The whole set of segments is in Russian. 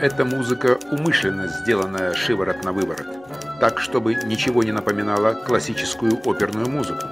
Эта музыка умышленно сделанная шиворот на выворот, так, чтобы ничего не напоминало классическую оперную музыку.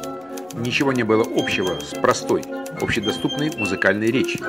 Ничего не было общего с простой, общедоступной музыкальной речью.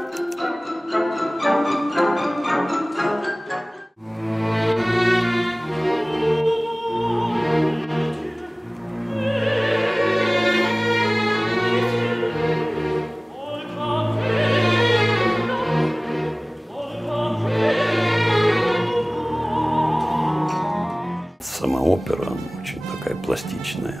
Сама опера очень такая пластичная,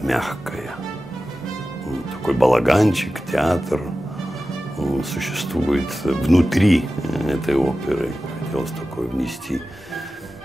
мягкая. Такой балаганчик, театр существует внутри этой оперы. Хотелось такое внести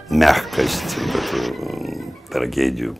мягкость в эту трагедию.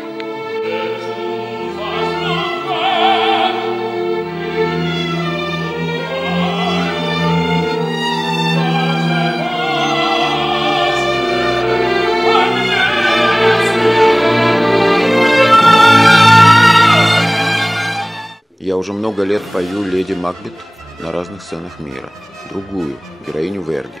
Я уже много лет пою леди Макбет на разных сценах мира. Другую, героиню Верди.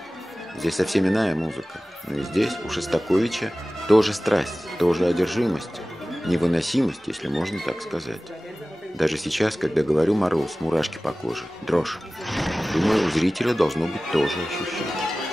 Здесь совсем иная музыка. Но и здесь у Шостаковича тоже страсть, тоже одержимость. Невыносимость, если можно так сказать. Даже сейчас, когда говорю мороз, мурашки по коже, дрожь. Думаю, у зрителя должно быть тоже ощущение.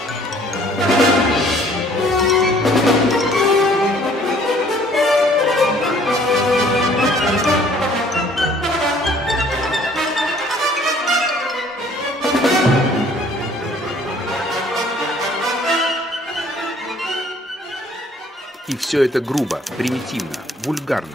И все это грубо, примитивно, вульгарно.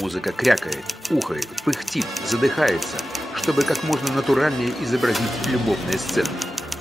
Музыка крякает, ухает, пыхтит, задыхается, чтобы как можно натуральнее изобразить любовные сцены.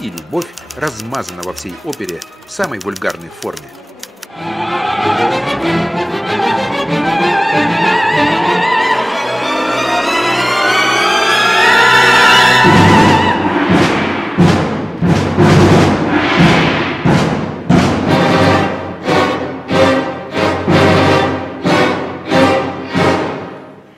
И любовь размазана во всей опере в самой вульгарной форме.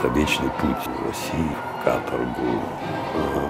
Это вечный путь в России, в каторгу,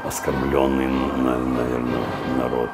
оскорбленный, на- наверное, народ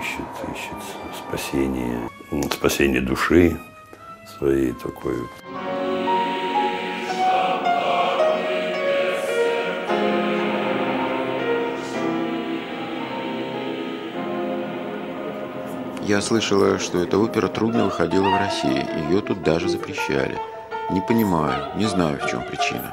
ищет, ищет спасение, м, спасение души своей такой. Я слышала, что эта опера трудно выходила в России. Ее тут даже запрещали. Не понимаю, не знаю, в чем причина.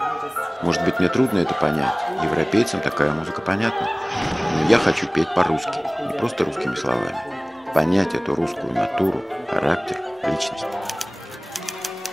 Может быть, мне трудно это понять. Европейцам такая музыка понятна. Но я хочу петь по-русски, не просто русскими словами. Понять эту русскую натуру, характер, личность.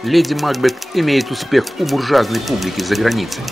Леди Макбет имеет успех у буржуазной публики за границей.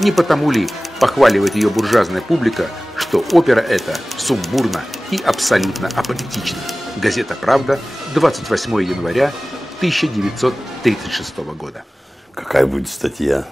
Не потому ли похваливает ее буржуазная публика, что опера эта сумбурна и абсолютно аполитична. Газета «Правда», 28 января 1936 года. Какая будет статья?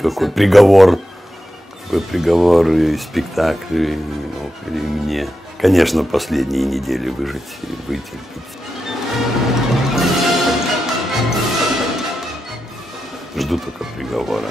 Какой приговор? Какой приговор и опере, и мне? Конечно, последние недели выжить и вытерпеть. Жду только приговора.